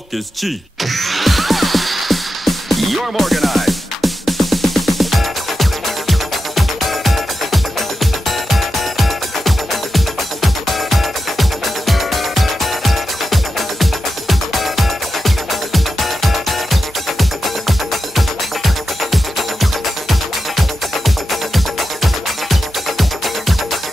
talk is cheap. You're Morganized.